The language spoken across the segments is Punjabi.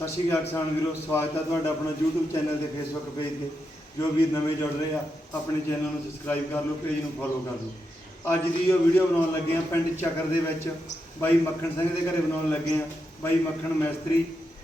ਸਤਿ ਸ਼੍ਰੀ ਅਕਾਲ ਕਿਸਾਨ ਵੀਰੋ, ਸਵਾਗਤ ਹੈ ਤੁਹਾਡਾ ਆਪਣਾ YouTube ਚੈਨਲ ਤੇ Facebook ਪੇਜ ਤੇ। ਜੋ ਵੀ ਨਵੇਂ ਜੁੜ ਰਹੇ ਆ, ਆਪਣੇ ਚੈਨਲ ਨੂੰ ਸਬਸਕ੍ਰਾਈਬ ਕਰ ਲਓ ਪੇਜ ਨੂੰ ਫੋਲੋ ਕਰ ਲਓ। ਅੱਜ ਦੀ ਇਹ ਵੀਡੀਓ ਬਣਾਉਣ ਲੱਗੇ ਆ ਪਿੰਡ ਚੱਕਰ ਦੇ ਵਿੱਚ। ਬਾਈ ਮੱਖਣ ਸਿੰਘ ਦੇ ਘਰੇ ਬਣਾਉਣ ਲੱਗੇ ਆ। ਬਾਈ ਮੱਖਣ ਮੈਸਤਰੀ,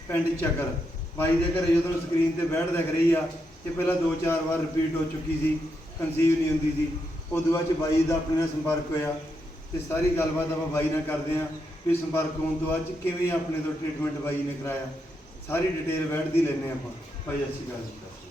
ਪਿੰਡ ਚੱਕਰ। ਬਾਈ ਦੇ ਘਰੇ ਜਦੋਂ ਸਕਰੀਨ ਤੇ ਬੈਠ ਦਿਖ ਰਹੀ ਆ, ਇਹ ਪਹਿਲਾਂ 2-4 ਵਾਰ ਰਿਪੀਟ ਹੋ ਚੁੱਕੀ ਸੀ ਕਨਸੀਵ ਨਹੀਂ ਹੁੰਦੀ ਸੀ। ਉਦੋਂ ਬਾਅਦ ਚ ਬਾਈ ਦਾ ਆਪਣੇ ਨਾਲ ਸੰਪਰਕ ਹੋਇਆ ਤੇ ਸਾਰੀ ਗੱਲਬਾਤ ਆਪਾਂ ਬਾਈ ਨਾਲ ਕਰਦੇ ਆਂ ਵੀ ਸੰਪਰਕ ਹੋਣ ਤੋਂ ਬਾਅਦ 'ਚ ਕਿਵੇਂ ਆਪਣੇ ਤੋਂ ਟ੍ਰੀਟਮੈਂਟ ਬਾਈ ਨੇ ਕਰਾਇਆ। ਸਾਰੀ ਡਿਟੇਲ ਬੈਡ ਦੀ ਲੈਣੇ ਆਪਾਂ। ਭਾਈ ਅੱਛੀ ਗੱਲ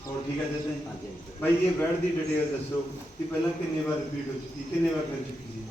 ਹੋਰ ਠੀਕ ਹੈ ਜੀ? ਹਾਂਜੀ। ਬਾਈ ਇਹ ਬੈਡ ਦੀ ਡਿਟੇਲ ਦੱਸੋ ਕਿ ਪਹਿਲਾਂ ਕਿੰਨੇ ਵਾਰ ਰਿਪੀਟ ਹੋ ਚੁੱਕੀ ਕਿੰਨੇ ਵਾਰ ਕਰ ਚੁੱਕੀ ਸੀ?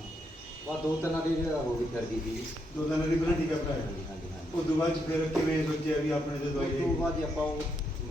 ਵਾ ਦੋ ਤਿੰਨ ਦੀ ਹੋ ਗਈ ਕਰਦੀ ਸੀ। ਦੋ ਦਿਨ ਦੀ ਪਹਿਲਾਂ ਟੀਕਾ ਭਰਾਇਆ ਹਾਂਜੀ ਹਾਂਜੀ ਹਾਂਜੀ। ਉਸ ਤੋਂ ਬਾਅਦ ਫਿਰ ਕਿਵੇਂ ਸੋਚਿਆ ਵੀ ਆਪਣੇ ਤੋਂ ਦਵਾਈ ਉਸ ਤੋਂ ਬਾਅਦ ਆਪਾਂ ਉਹ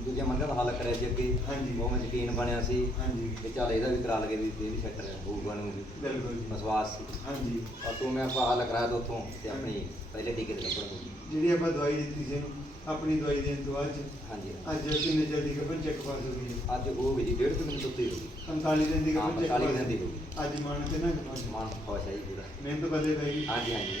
ਦੂਜੇ ਮੰਗਾਂ ਦਾ ਹੱਲ ਕਰਿਆ ਸੀ ਅੱਗੇ। ਹਾਂਜੀ। ਬਹੁਤ ਮੈਂ ਯਕੀਨ ਬਣਿਆ ਸੀ ਹਾਂਜੀ। ਤੇ ਚੱਲ ਇਹਦਾ ਵੀ ਕਰਾ ਲਗੇ ਵੀ ਇਹ ਵੀ ਸੈੱਟ ਹੋਊ ਬਣੂਗੀ ਬਿਲਕੁਲ ਜੀ। ਵਿਸ਼ਵਾਸ ਸੀ। ਹਾਂਜੀ। ਪਰ ਤੋਂ ਮੈਂ ਆਪਾਂ ਹੱਲ ਕਰਾਇਆ ਤਾਂ ਉੱਥੋਂ ਤੇ ਆਪਣੀ ਪਹਿਲੇ ਟੀਕੇ ਤੇ ਲੱਭਣ ਜਿਹੜੀ ਆਪਾਂ ਦਵਾਈ ਦਿੱਤੀ ਸੀ ਇਹਨੂੰ, ਆਪਣੀ ਦਵਾਈ ਦੇਣ ਤੋਂ ਬਾਅਦ 'ਚ ਹਾਂਜੀ। ਅੱਜ ਕਿੰਨੇ ਚਿਰ ਦੀ ਖਬਰ ਚੈੱਕ ਪਾਸ ਹੋ। ਗਈ ਹੈ ਅੱਜ ਹੋ ਗਈ ਜੀ ਡੇਢ ਕੁ ਮਿੰਟ ਉੱਤੇ ਹੋ ਗਈ 45 ਦਿਨ ਦੀ ਹਾਂ, ਚੈੱਕ 45 ਦਿਨ ਦੀ ਹੋ ਗਈ। ਅੱਜ ਮੰਨ ਕੇ ਨਾ ਕਮਾਂਗੇ ਸਮਾਨ ਖੁਸ਼ ਹੈ ਜੀ ਪੂਰਾ ਮਿਹਨਤ ਬੱਲੇ ਪਈ ਹਾਂਜੀ ਹਾਂਜੀ।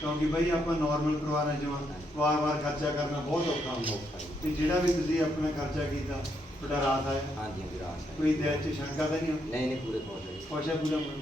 ਕਿਉਂਕਿ ਬਈ ਆਪਾਂ ਨਾਰਮਲ ਪਰਿਵਾਰਾਂ ਆ, ਵਾਰ-ਵਾਰ ਖਰਚਾ ਕਰਨਾ ਬਹੁਤ ਔਖਾ ਹੁੰਦਾ। ਤੇ ਜਿਹੜਾ ਵੀ ਤੁਸੀਂ ਆਪਣਾ ਖਰਚਾ ਕੀਤਾ ਤੁਹਾਡਾ ਰਾਤ ਆਇਆ। ਹਾਂਜੀ ਹਾਂਜੀ ਰਾਤ ਹੈ। ਕੋਈ ਦਿਲ 'ਚ ਸ਼ੰਕਾ ਤਾਂ ਨਹੀਂ ਨਹੀਂ ਨਹੀਂ ਪੂਰੇ ਖੁਸ਼ ਹੈ ਜੀ। ਖੁਸ਼ਾ ਪੂਰਾ ਮਨ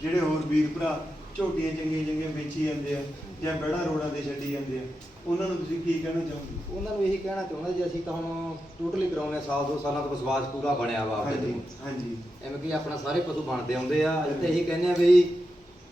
ਜਿਹੜੇ ਹੋਰ ਵੀਰ ਭਰਾ ਝੋਟੀਆਂ ਚੰਗੀਆਂ ਚੰਗੀਆਂ ਵੇਚੀ ਜਾਂਦੇ ਆ ਜਾਂ ਬੜਾ ਰੋਡਾਂ ਤੇ ਛੱਡੀ ਜਾਂਦੇ ਆ। ਉਹਨਾਂ ਨੂੰ ਤੁਸੀਂ ਕੀ ਕਹਿਣਾ ਚਾਹੋਗੇ? ਉਹਨਾਂ ਨੂੰ ਇਹੀ ਕਹਿਣਾ ਚਾਹੁੰਦਾ ਜੀ ਅਸੀਂ ਤਾਂ ਹੁਣ ਟੋਟਲੀ ਕਰਾਉਨੇ ਸਾਲ ਦੋ ਸਾਲਾਂ ਤੋਂ ਵਿਸ਼ਵਾਸ ਪੂਰਾ ਬਣਿਆ ਵਾ ਆਪਣੇ ਹਾਂਜੀ ਤੇ। ਹਾਂਜੀ ਐਵੇਂ ਕਿ ਆਪਣਾ ਸਾਰੇ ਪਸ਼ੂ ਬਣਦੇ ਆਉਂਦੇ ਆ ਅਸੀਂ ਤਾਂ ਇਹੀ ਕਹਿੰਦੇ ਆ ਵੀ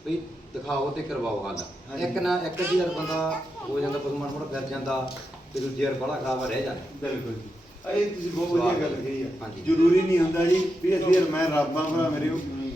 ਵੀ ਦਿਖਾਓ ਤੇ ਕਰਵਾਓ ਹੱਲ। ਹਾਂਜੀ। ਇੱਕ ਨਾ ਇੱਕ ਅੱਧੀ ਵਾਰ ਬੰਦਾ ਹੋ ਜਾਂਦਾ ਪਸ਼ੂ ਮਨ ਮੋੜ ਫਿਰ ਜਾਂਦਾ ਤੇ ਦੂਜੀ ਵਾਰ ਬੜਾ ਖਰਾਬ ਰਹਿ ਜਾਂਦਾ। ਬਿਲਕੁਲ ਜੀ। ਇਹ ਤੁਸੀਂ ਬਹੁਤ ਵਧੀਆ ਗੱਲ ਕਹੀ ਆ। ਹਾਂਜੀ। ਜ਼ਰੂਰੀ ਨਹੀਂ ਹੁੰਦਾ ਜੀ ਵੀ ਅਸੀਂ ਯਾਰ ਮੈਂ ਰੱਬਾਂ ਭਰਾ ਮੇਰੇ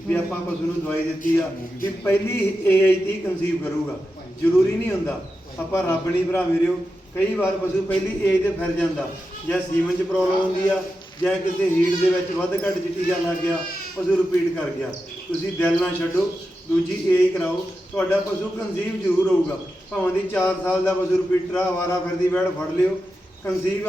ਵੀ ਆਪਾਂ ਪਸ਼ੂ ਨੂੰ ਦਵਾਈ ਦਿੱਤੀ ਆ ਵੀ ਪਹਿਲੀ ਏਆਈ ਤੀ ਕਨਸੀਵ ਕਰੂਗਾ। ਜ਼ਰੂਰੀ ਨਹੀਂ ਹੁੰਦਾ। ਆਪਾਂ ਰੱਬ ਨਹੀਂ ਭਰਾ ਮੇਰਿਓ ਕਈ ਵਾਰ ਪਸ਼ੂ ਪਹਿਲੀ ਏਜ ਤੇ ਫਿਰ ਜਾਂਦਾ। ਜਾਂ ਸੀਮਨ ਚ ਪ੍ਰੋਬਲਮ ਹੁੰਦੀ ਆ, ਜਾਂ ਕਿਸੇ ਹੀਟ ਦੇ ਵਿੱਚ ਵੱਧ ਘੱਟ ਚ ਲੱਗ ਗਿਆ, ਪਸ਼ੂ ਰਿਪੀਟ ਕਰ ਗਿਆ। ਤੁਸੀਂ ਦਿਲ ਨਾ ਛੱਡੋ। ਦੂਜੀ ਏਜ ਕਰਾਓ। ਤੁਹਾਡਾ ਪਸ਼ੂ ਕਨਸੀਵ ਜ਼ਰੂਰ ਹੋਊਗਾ। ਭਾਵੇਂ ਦੀ 4 ਸਾਲ ਦਾ ਪਸ਼ੂ ਰਿਪੀਟਰ ਆ ਫਿਰਦੀ ਬੈੜ ਫੜ ਲਿਓ। ਕਨਸੀਵ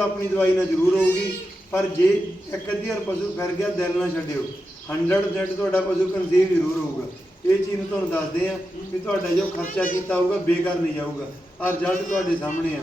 ਆਪਣੀ ਦਵਾਈ ਨਾਲ ਜ਼ਰੂਰ ਹੋਊਗੀ। ਪਰ ਜੇ ਇੱਕ ਅੱਧੀ ਵਾਰ ਪਸ਼ੂ ਫਿਰ ਗਿਆ, ਦਿਲ ਨਾ ਛੱਡਿਓ। 100% ਤੁਹਾਡਾ ਪਸ਼ੂ ਕਨਸੀਵ ਜ਼ਰੂਰ ਹੋਊਗਾ। ਇਹ ਚੀਜ਼ ਨੂੰ ਤੁਹਾਨੂੰ ਦੱਸਦੇ ਆ ਕਿ ਤੁਹਾਡਾ ਜੋ ਖਰਚਾ ਕੀਤਾ ਹੋਊਗਾ ਬੇਕਾਰ ਨਹੀਂ ਜਾਊਗਾ। ਆ ਰਿਜ਼ਲਟ ਤੁਹਾਡੇ ਸਾਹਮਣੇ ਆ।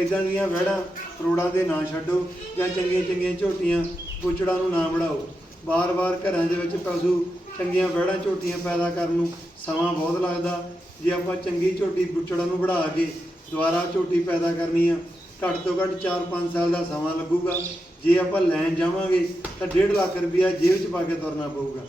ਇਦਾਂ ਦੀਆਂ ਵਹਿੜਾਂ, ਰੋੜਾਂ ਦੇ ਨਾ ਛੱਡੋ ਜਾਂ ਚੰਗੀਆਂ ਚੰਗੀਆਂ ਝੋਟੀਆਂ ਪੁੱਛੜਾਂ ਨੂੰ ਨਾ ਬਣਾਓ। ਬਾਰ-ਬਾਰ ਘਰਾਂ ਦੇ ਵਿੱਚ ਪਸ਼ੂ ਚੰਗੀਆਂ ਵਹਿੜਾਂ, ਝੋਟੀਆਂ ਪੈਦਾ ਕਰਨ ਨੂੰ ਸਮਾਂ ਬਹੁਤ ਲੱਗਦਾ। ਜੇ ਆਪਾਂ ਚੰਗੀ ਝੋਟੀ ਪੁੱਛੜਾਂ ਨੂੰ ਬਣਾ ਕੇ ਦੁਬਾਰਾ ਝੋਟੀ ਪੈਦਾ ਕਰਨੀ ਆ ਘੱਟ ਤੋਂ ਘੱਟ 4-5 ਸਾਲ ਦਾ ਸਮਾਂ ਲੱਗੂਗਾ। ਜੇ ਆਪਾਂ ਲੈਣ ਜਾਵਾਂਗੇ ਤਾਂ 1.5 ਲੱਖ ਰੁਪਇਆ ਜੇਬ 'ਚ ਪਾ ਕੇ ਤੁਰਨਾ ਪਊਗਾ।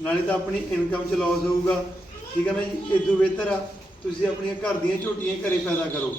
ਨਾਲੇ ਤਾਂ ਆਪਣੀ ਇਨਕਮ 'ਚ ਲਾਸ ਹੋਊਗਾ। ਠੀਕ ਹੈ ਨਾ ਜੀ? ਇਦੋਂ ਬਿਹਤਰ ਆ। ਤੁਸੀਂ ਆਪਣੀਆਂ ਘਰ ਦੀਆਂ ਝੋਟੀਆਂ ਘਰੇ ਪੈਦਾ ਕਰੋ।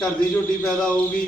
ਘਰ ਦੀ ਝੋਟੀ ਪੈਦਾ ਹੋਊਗੀ,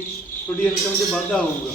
ਤੁਹਾਡੀ ਇਨਕਮ 'ਚ ਵਾਧਾ ਹੋਊਗਾ।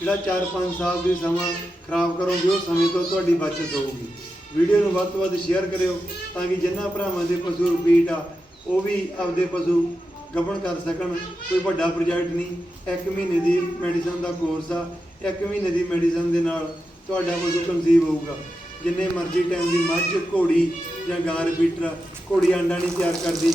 ਜਿਹੜਾ 4-5 ਸਾਲ ਦੇ ਸਮਾਂ ਖਰਾਬ ਕਰੋਗੇ, ਉਹ ਸਮੇਂ ਤੋਂ ਤੁਹਾਡੀ ਬਚਤ ਹੋਊਗੀ। ਵੀਡੀਓ ਨੂੰ ਵੱਧ ਤੋਂ ਵੱਧ ਸ਼ੇਅਰ ਕਰਿਓ ਤਾਂ ਕਿ ਜਿਨ੍ਹਾਂ ਭਰਾਵਾਂ ਦੇ ਪਸ਼ੂ ਰਿਪੀਟ ਆ, ਉਹ ਵੀ ਆਪਦੇ ਪਸ਼ੂ ਗੱਭਣ ਕਰ ਸਕਣ ਕੋਈ ਵੱਡਾ ਪ੍ਰੋਜੈਕਟ ਨਹੀਂ। ਇੱਕ ਮਹੀਨੇ ਦੀ ਮੈਡੀਸਨ ਦਾ ਕੋਰਸ ਆ ਇੱਕ ਮਹੀਨੇ ਦੀ ਮੈਡੀਸਨ ਦੇ ਨਾਲ ਤੁਹਾਡਾ ਪਸ਼ੂ ਕਨਸੀਵ ਹੋਊਗਾ। ਜਿੰਨੇ ਮਰਜ਼ੀ ਟਾਈਮ ਦੀ ਮੱਝ ਘੋੜੀ ਜਾਂ ਗਾਂ ਰਿਪੀਟਰ ਆ, ਘੋੜੀ ਆਂਡਾ ਨਹੀਂ ਤਿਆਰ ਕਰਦੀ।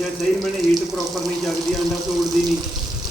ਜਾਂ ਸਹੀ ਮੈਨੇ ਹੀਟ ਪ੍ਰੋਪਰ ਨਹੀਂ ਜਗਦੀ ਆਂਡਾ ਤੋੜਦੀ ਨਹੀਂ।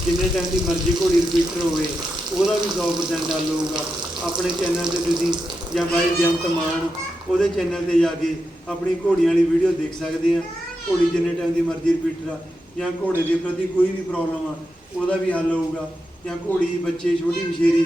ਜਿੰਨੇ ਟਾਈਮ ਦੀ ਮਰਜ਼ੀ ਘੋੜੀ ਰਿਪੀਟਰ ਹੋਵੇ ਉਹਦਾ ਵੀ 100% ਹੱਲ ਹੋਊਗਾ। ਆਪਣੇ ਚੈਨਲ ਤੇ ਤੁਸੀਂ ਜਾਂ ਬਾਈ ਜੰਤ ਮਾਨ ਉਹਦੇ ਚੈਨਲ ਤੇ ਜਾ ਕੇ ਆਪਣੀ ਘੋੜੀਆਂ ਵਾਲੀ ਵੀਡੀਓ ਦੇਖ ਸਕਦੇ ਆ। ਘੋੜੀ ਜਿੰਨੇ ਟਾਈਮ ਦੀ ਮਰਜ਼ੀ ਰਿਪੀਟਰ ਆ ਜਾਂ ਘੋੜੇ ਦੇ ਪ੍ਰਤੀ ਕੋਈ ਵੀ ਪ੍ਰੋਬਲਮ ਆ, ਉਹਦਾ ਵੀ ਹੱਲ ਹੋਊਗਾ। ਜਾਂ ਘੋੜੀ, ਬੱਚੇ, ਛੋਟੀ ਵਿਸ਼ੇਰੀ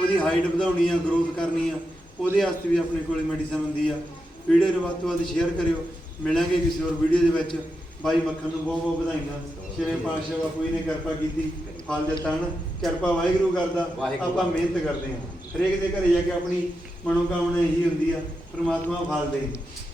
ਉਹਦੀ ਹਾਈਟ ਵਧਾਉਣੀ ਆ ਗਰੋਥ ਕਰਨੀ ਆ, ਉਹਦੇ ਵਾਸਤੇ ਵੀ ਆਪਣੇ ਕੋਲੇ ਮੈਡੀਸਨ ਹੁੰਦੀ ਆ। ਵੀਡੀਓ ਨੂੰ ਵੱਧ ਤੋਂ ਵੱਧ ਸ਼ੇਅਰ ਕਰਿਓ। ਮਿਲਾਂਗੇ ਕਿਸੇ ਹੋਰ ਵੀਡੀਓ ਦੇ ਵਿੱਚ। ਬਾਈ ਮੱਖਣ ਨੂੰ ਬਹੁਤ ਬਹੁਤ ਵਧਾਈਆਂ। ਛੇਵੇਂ ਪਾਤਸ਼ਾਹ ਬਾਪੂ ਜੀ ਨੇ ਕਿਰਪਾ ਕੀਤੀ ਫਲ ਦਿੱਤਾ ਹਨ ਕਿਰਪਾ ਵਾਹਿਗੁਰੂ ਕਰਦਾ। ਆਪਾਂ ਮਿਹਨਤ ਕਰਦੇ ਹਾਂ। ਹਰੇਕ ਦੇ ਘਰੇ ਜਾ ਕੇ ਆਪਣੀ ਮਨੋਕਾਮਨਾ ਇਹੀ ਹੁੰਦੀ ਆ ਪ੍ਰਮਾਤਮਾ ਫਲ ਦੇ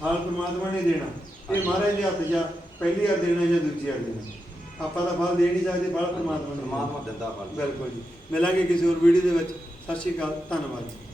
ਫਲ ਪ੍ਰਮਾਤਮਾ ਨੇ ਦੇਣਾ। ਇਹ ਮਹਾਰਾਜ ਦੇ ਹੱਥ ਆ ਪਹਿਲੀ ਵਾਰ ਦੇਣਾ ਜਾਂ ਦੂਜੀ ਵਾਰ ਦੇਣਾ। ਆਪਾਂ ਤਾਂ ਫਲ ਦੇ ਨਹੀਂ ਸਕਦੇ ਫਲ ਪ੍ਰਮਾਤਮਾ ਨੇ। ਪਰਮਾਤਮਾ ਦਿੰਦਾ ਫਲ। ਬਿਲਕੁਲ ਜੀ। ਮਿਲਾਂਗੇ ਕਿਸੇ ਹੋਰ ਵੀਡੀਓ ਦੇ ਵਿੱਚ। ਸਤਿ ਸ਼੍ਰੀ ਅਕਾਲ ਧੰਨਵਾਦ ਜੀ।